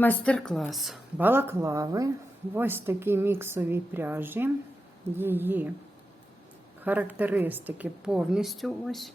Майстер-клас балаклави ось такій міксовій пряжі. Її характеристики повністю ось.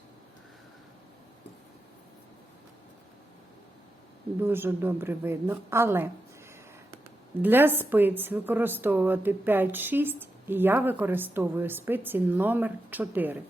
Дуже добре видно. Але для спиць використовувати 5-6, і я використовую спиці номер 4.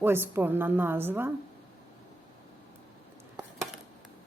Ось повна назва.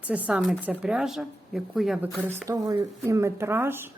Це саме ця пряжа, яку я використовую і метраж,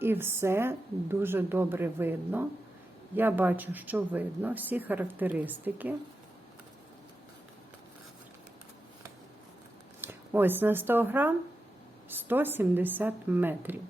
і все дуже добре видно. Я бачу, що видно, всі характеристики. Ось на 100 грам 170 метрів.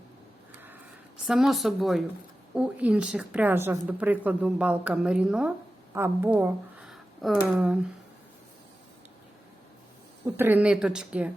Само собою, у інших пряжах, до прикладу, балка Меріно або е, у три ниточки,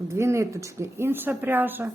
дві ниточки інша пряжа.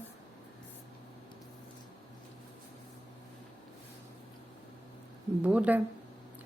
Буде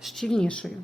щільнішою.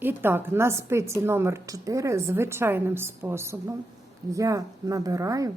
І так, на спиці номер 4 звичайним способом я набираю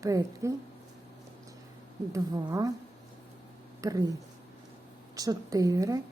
петлі 2, 3, 4,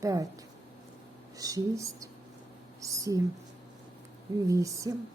5, 6, 7, 8,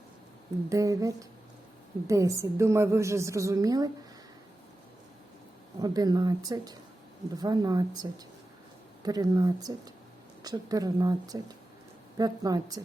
9, 10. Думаю, ви вже зрозуміли. 11, 12, 13, 14, 15.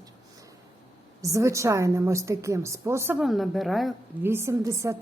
Звичайним ось таким способом набираю 80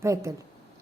петель.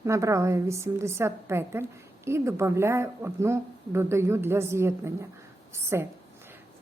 Набрала я 80 петель і додаю одну, додаю для з'єднання. Все.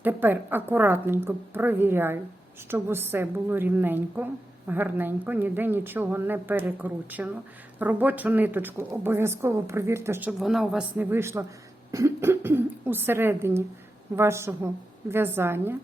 Тепер акуратненько провіряю, щоб усе було рівненько, гарненько, ніде нічого не перекручено. Робочу ниточку обов'язково провірте, щоб вона у вас не вийшла усередині вашого в'язання.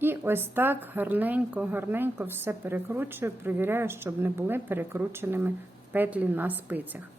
І ось так гарненько, гарненько все перекручую, провіряю, щоб не були перекрученими петлі на спицях.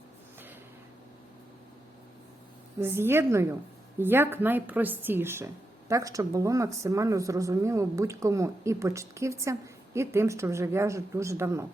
З'єдную як найпростіше, так, щоб було максимально зрозуміло будь-кому і початківцям, і тим, що вже в'яжуть дуже давно.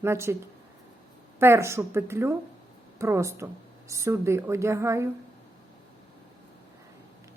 Значить, першу петлю просто сюди одягаю.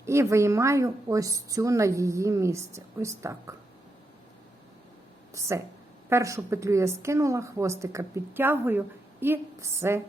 І виймаю ось цю на її місце. Ось так. Все. Першу петлю я скинула, хвостика підтягую і все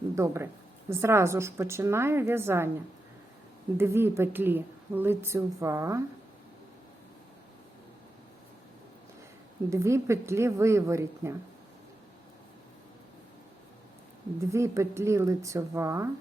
добре. Зразу ж починаю в'язання. Дві петлі лицьова, дві петлі виворітня, дві петлі лицьова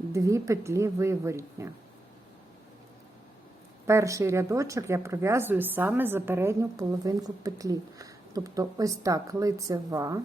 дві петлі виворітня. Перший рядочок я пров'язую саме за передню половинку петлі. Тобто, ось так лицева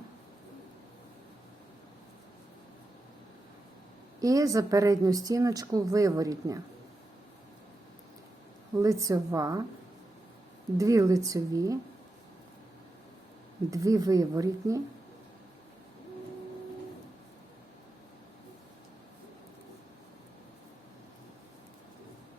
і за передню стіночку виворітня. Лицьова, дві лицьові, дві виворітні.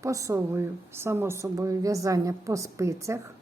Посовую, само собою, в'язання по спицях.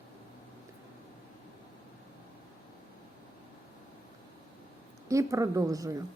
І продовжую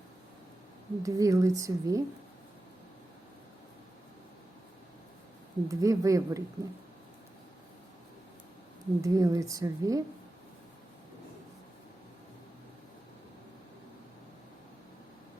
дві лицеві, дві виворітні, дві лицеві,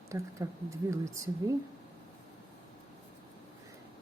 так, так, дві лицеві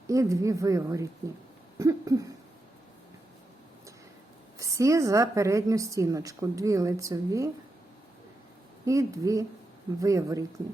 і дві виворітні. Всі за передню стіночку, дві лицеві і дві виворітні.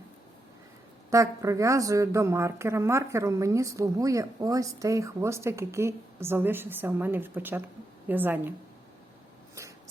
Так, пров'язую до маркера. Маркером мені слугує ось той хвостик, який залишився у мене від початку в'язання.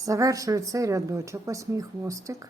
Завершую цей рядочок, ось мій хвостик,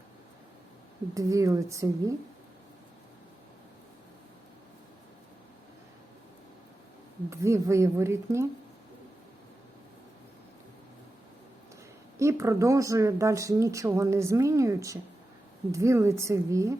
дві лицеві. дві виворітні і продовжую далі нічого не змінюючи, дві лицеві,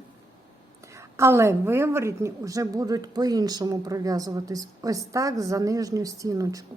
але виворітні вже будуть по-іншому пров'язуватись ось так за нижню стіночку.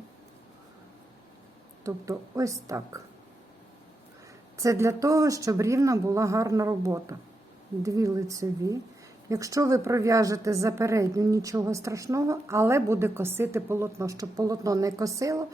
Тобто ось так. Це для того, щоб рівна була гарна робота. Дві лицеві. Якщо ви пров'яжете за передню, нічого страшного, але буде косити полотно. Щоб полотно не косило,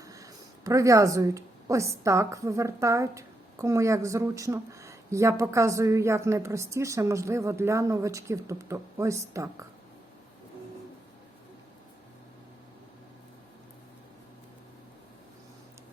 пров'язують ось так, вивертають, кому як зручно. Я показую як найпростіше, можливо, для новачків. Тобто ось так.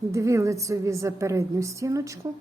Дві лицеві за передню стіночку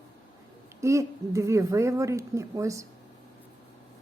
і дві виворітні ось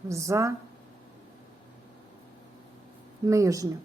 за нижню.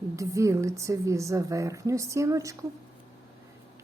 Дві лицеві за верхню стіночку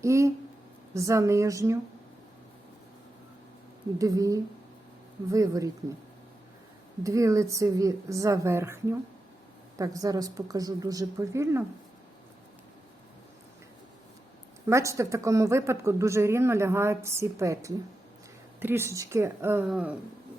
і за нижню дві виворітні. Дві лицеві за верхню. Так, зараз покажу дуже повільно. Бачите, в такому випадку дуже рівно лягають всі петлі. Трішечки, е,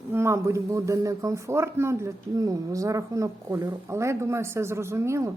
мабуть, буде некомфортно для, ну, за рахунок кольору, але я думаю, все зрозуміло.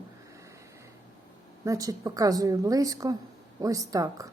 Значить, показую близько. Ось так.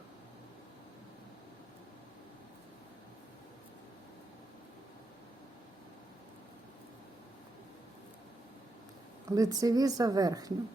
Лицеві за верхню.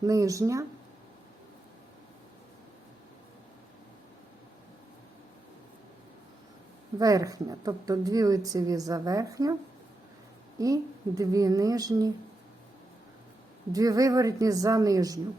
Нижня. Верхня, тобто дві лицеві за верхню і дві нижні, дві виворітні за нижню.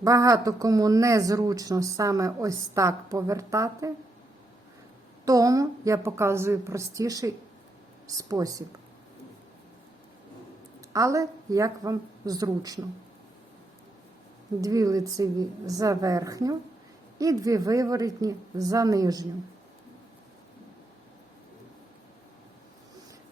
Багато кому незручно саме ось так повертати, тому я показую простіший спосіб. Але як вам зручно. Дві лицеві за верхню і дві виворітні за нижню.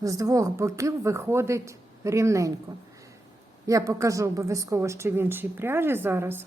З двох боків виходить рівненько. Я покажу обов'язково ще в іншій пряжі зараз.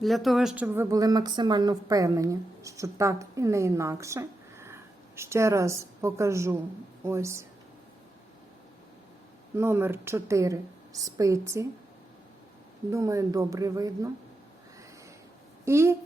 Для того, щоб ви були максимально впевнені, що так і не інакше. Ще раз покажу ось номер 4 спиці. Думаю, добре видно. І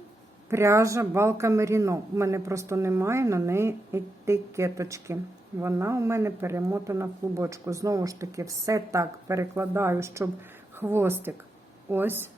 пряжа балка Меріно. У мене просто немає на неї етикеточки. Вона у мене перемотана в клубочку. Знову ж таки, все так перекладаю, щоб хвостик ось,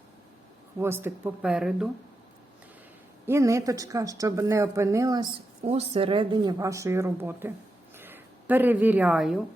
хвостик попереду. І ниточка, щоб не опинилась у середині вашої роботи. Перевіряю.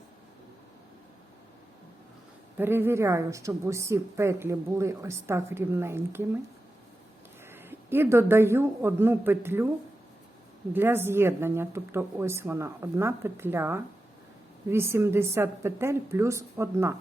Перевіряю, щоб усі петлі були ось так рівненькими. І додаю одну петлю для з'єднання. Тобто, ось вона, одна петля, 80 петель плюс одна.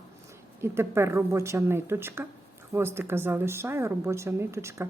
І тепер робоча ниточка. Хвостика залишаю, робоча ниточка.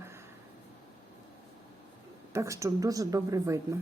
Так, щоб дуже добре видно.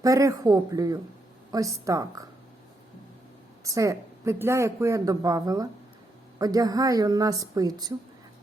Перехоплюю ось так. Це петля, яку я додавала, одягаю на спицю,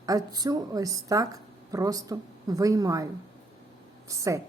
а цю ось так просто виймаю. Все.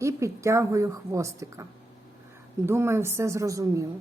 І підтягую хвостика. Думаю, все зрозуміло.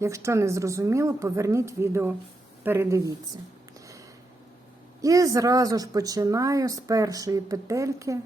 Якщо не зрозуміло, поверніть відео, передивіться. І зразу ж починаю з першої петельки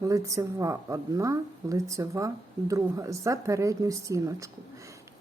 лицева одна, лицева друга за передню стіночку.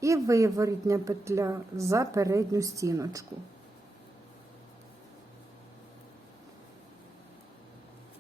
І виворітня петля за передню стіночку.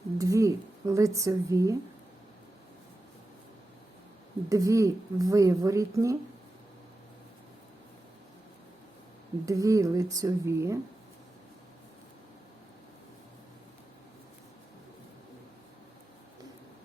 Дві лицеві, дві виворітні, дві лицеві.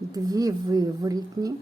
Дві виворітні,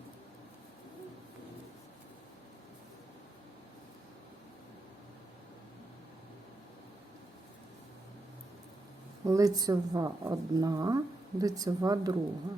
лицьова одна, лицьова друга.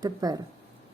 Тепер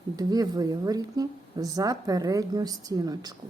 дві виворітні за передню стіночку.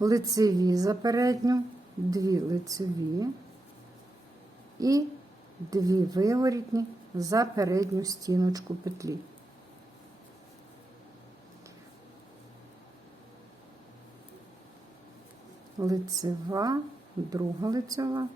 Лицеві за передню, дві лицеві і дві виворітні за передню стіночку петлі. лицева, друга лицева,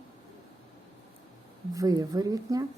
виворітня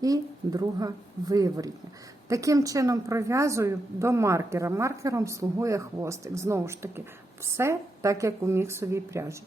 і друга виворітня. Таким чином пров'язую до маркера. Маркером слугує хвостик. Знову ж таки, все так, як у міксовій пряжі.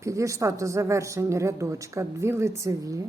Підійшла до завершення рядочка, дві лицеві,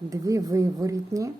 дві виворітні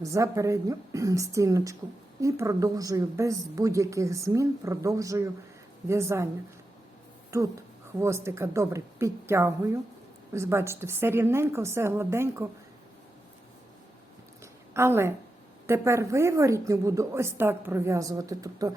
за передню стіночку і продовжую без будь-яких змін продовжую в'язання. Тут хвостика добре підтягую. Ось бачите, все рівненько, все гладенько. Але тепер виворітню буду ось так пров'язувати. Тобто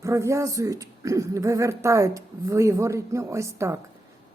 пров'язують, вивертають виворітню ось так.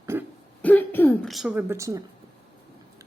Прошу вибачення.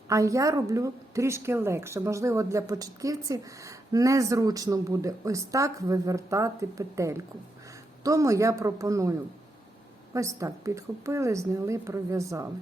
А я роблю трішки легше. Можливо, для початківців незручно буде ось так вивертати петельку. Тому я пропоную ось так підхопили, зняли, пров'язали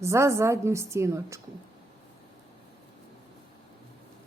за задню стіночку.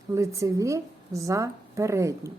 Лицеві за передню.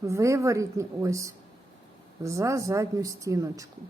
Виворітні ось за задню стіночку.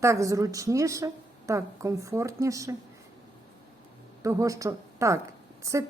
Так зручніше, так комфортніше. Того, що так, це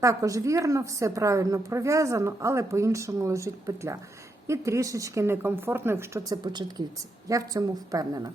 також, вірно, все правильно пров'язано, але по-іншому лежить петля. І трішечки некомфортно, якщо це початківці. Я в цьому впевнена.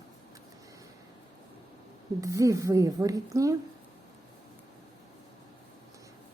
Дві виворітні,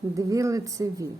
дві лицеві,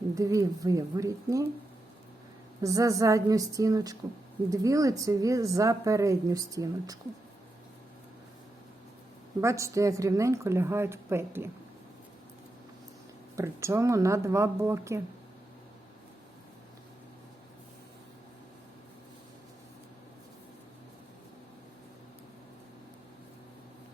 дві виворітні за задню стіночку, дві лицеві за передню стіночку. Бачите, як рівненько лягають петлі. Причому на два боки.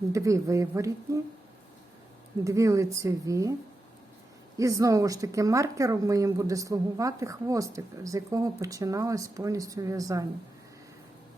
Дві виворітні, дві лицеві. І знову ж таки, маркером моїм буде слугувати хвостик, з якого починалось повністю в'язання.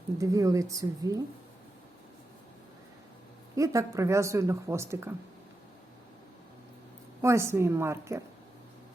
Дві лицеві. І так пров'язую до хвостика. Ось мій маркер.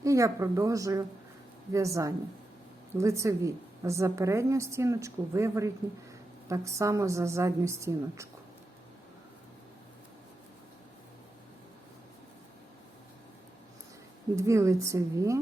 І я продовжую в'язання. Лицеві за передню стіночку, виворітні, так само за задню стіночку. Дві лицеві,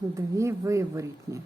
дві виворітні.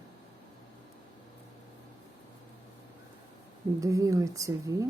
Дві лицеві.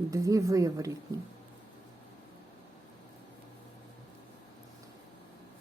Дві виворітні,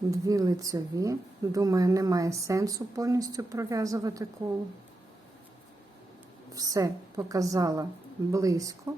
дві лицеві. Думаю, немає сенсу повністю пров'язувати коло. Все показала близько.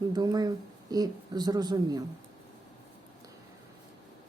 Думаю, і зрозуміло.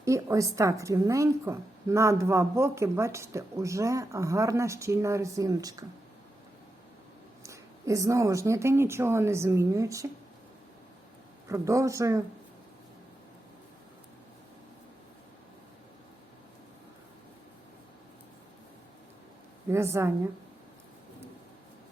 І ось так рівненько на два боки, бачите, уже гарна щільна резиночка. І знову ж ніде нічого не змінюючи, продовжую в'язання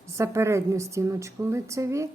за передню стіночку лицеві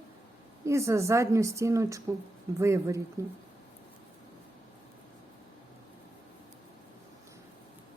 і за задню стіночку виворітні.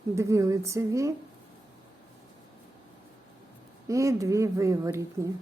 Дві лицеві і дві виворітні.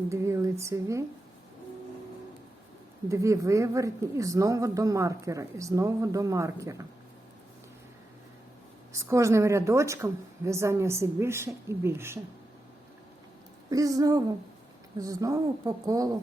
Дві лицеві, дві вивертні і знову до маркера, і знову до маркера. З кожним рядочком в'язання все більше і більше. І знову, знову по колу.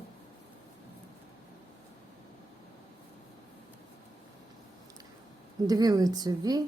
Дві лицеві,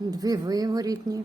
дві виворітні.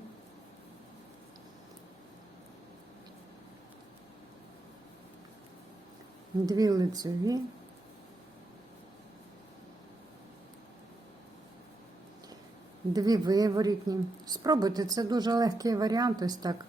Дві лицеві, дві виворітні. Спробуйте, це дуже легкий варіант, ось так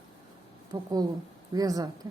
по колу в'язати.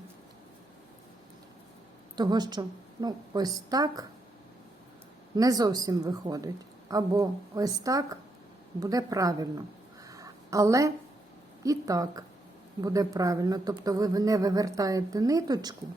Того, що, ну, ось так не зовсім виходить. Або ось так буде правильно. Але і так буде правильно. Тобто ви не вивертаєте ниточку,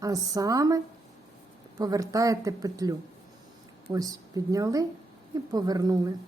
а саме повертаєте петлю. Ось підняли і повернули.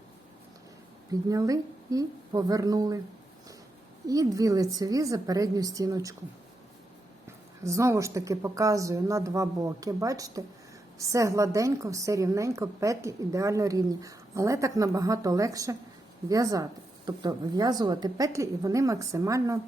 Підняли і повернули. І дві лицеві за передню стіночку. Знову ж таки показую на два боки. Бачите? Все гладенько, все рівненько, петлі ідеально рівні. Але так набагато легше в'язати. Тобто вив'язувати петлі, і вони максимально,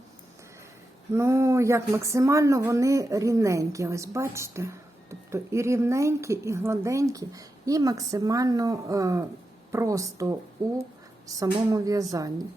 ну, як максимально вони рівненькі. Ось бачите? Тобто і рівненькі, і гладенькі, і максимально е, просто у самому в'язанні.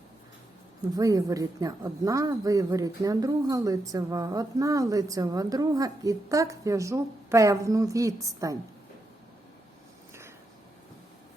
Виворітня одна, виворітня друга, лицева одна, лицева друга. І так в'яжу певну відстань.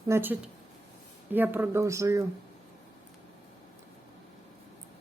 Значить, я продовжую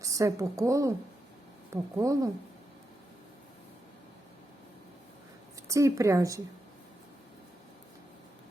все по колу, по колу в цій пряжі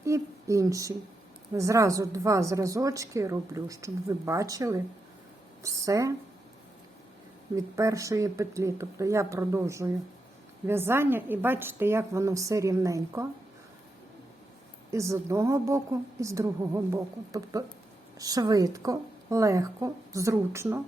і іншій. Зразу два зразочки роблю, щоб ви бачили все від першої петлі. Тобто я продовжую в'язання і бачите, як воно все рівненько. І з одного боку, і з другого боку. Тобто швидко, легко, зручно,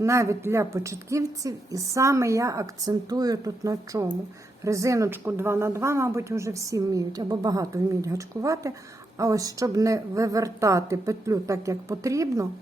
навіть для початківців. І саме я акцентую тут на чому. Резиночку 2 на 2 мабуть, вже всі вміють, або багато вміють гачкувати. А ось щоб не вивертати петлю так, як потрібно.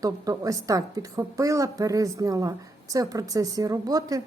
Тобто, ось так підхопила, перезняла. Це в процесі роботи,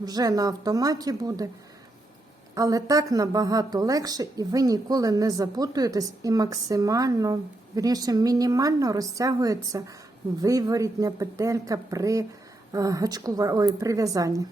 вже на автоматі буде. Але так набагато легше, і ви ніколи не запутуєтесь і максимально, вірніше, мінімально розтягується виворітня петелька при гачкува... Ой, при в'язанні.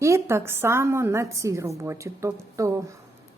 І так само на цій роботі. Тобто,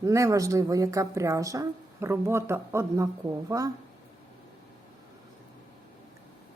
неважливо, яка пряжа, робота однакова.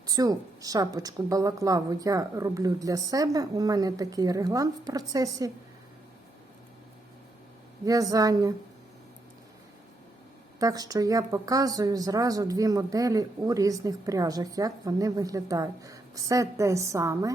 Цю шапочку балаклаву я роблю для себе. У мене такий реглан в процесі в'язання. Так що я показую зразу дві моделі у різних пряжах, як вони виглядають. Все те саме.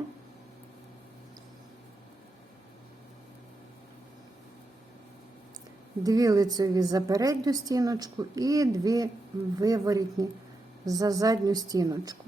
Дві лицеві за передню стіночку і дві виворітні за задню стіночку.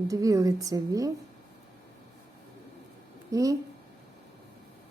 Дві лицеві і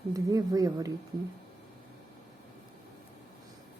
дві виворітні.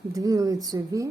Дві лицеві.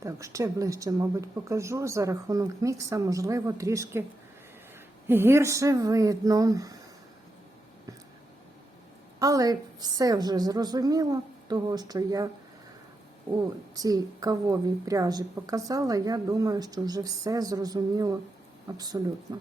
Так, ще ближче, мабуть, покажу. За рахунок мікса, можливо, трішки гірше видно. Але все вже зрозуміло, того, що я у цій кавовій пряжі показала, я думаю, що вже все зрозуміло абсолютно.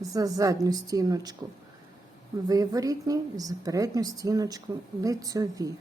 За задню стіночку виворітні за передню стіночку лицьові.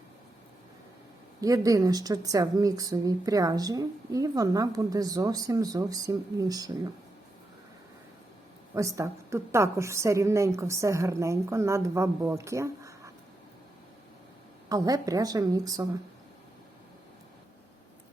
Єдине, що ця в міксовій пряжі, і вона буде зовсім зовсім іншою. Ось так. Тут також все рівненько, все гарненько, на два боки, але пряжа міксова.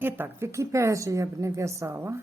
І так, в якій пряжі я б не в'язала.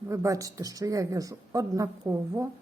Ви бачите, що я в'яжу однаково,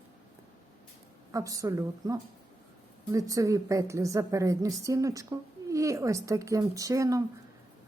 абсолютно лицеві петлі за передню стіночку, і ось таким чином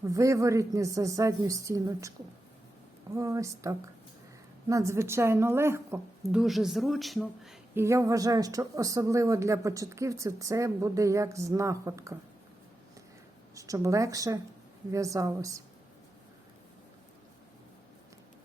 виворітні за задню стіночку. Ось так. Надзвичайно легко, дуже зручно. І я вважаю, що особливо для початківців це буде як знаходка, щоб легше в'язалось.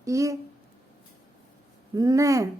І не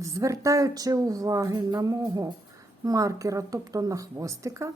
звертаючи уваги на мого маркера, тобто на хвостика,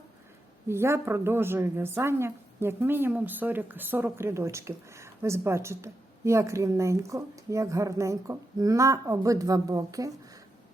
я продовжую в'язання як мінімум 40, 40 рядочків. Ось бачите, як рівненько, як гарненько, на обидва боки.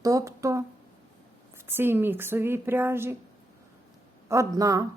Тобто в цій міксовій пряжі одна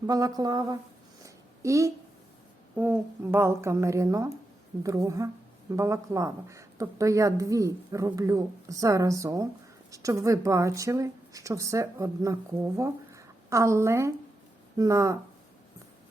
балаклава І у балка меріно друга балаклава. Тобто я дві роблю заразом, щоб ви бачили, що все однаково, але на,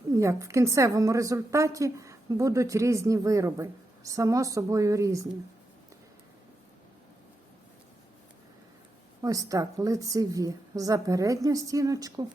як, в кінцевому результаті будуть різні вироби. Само собою різні. Ось так, лицеві за передню стіночку,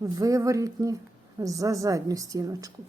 виворітні за задню стіночку.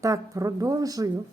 Так продовжую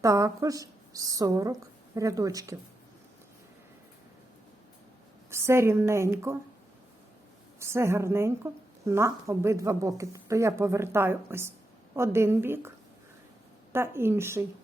також 40 рядочків. Все рівненько, все гарненько на обидва боки. Тобто я повертаю ось один бік та інший.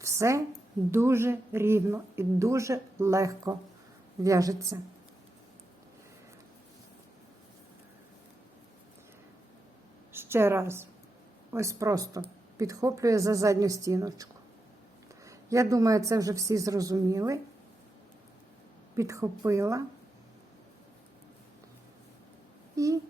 Все дуже рівно і дуже легко в'яжеться. Ще раз, ось просто підхоплює за задню стіночку. Я думаю, це вже всі зрозуміли. Підхопила і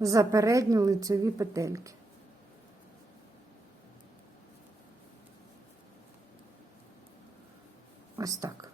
за передню лицеві петельки. Ось так.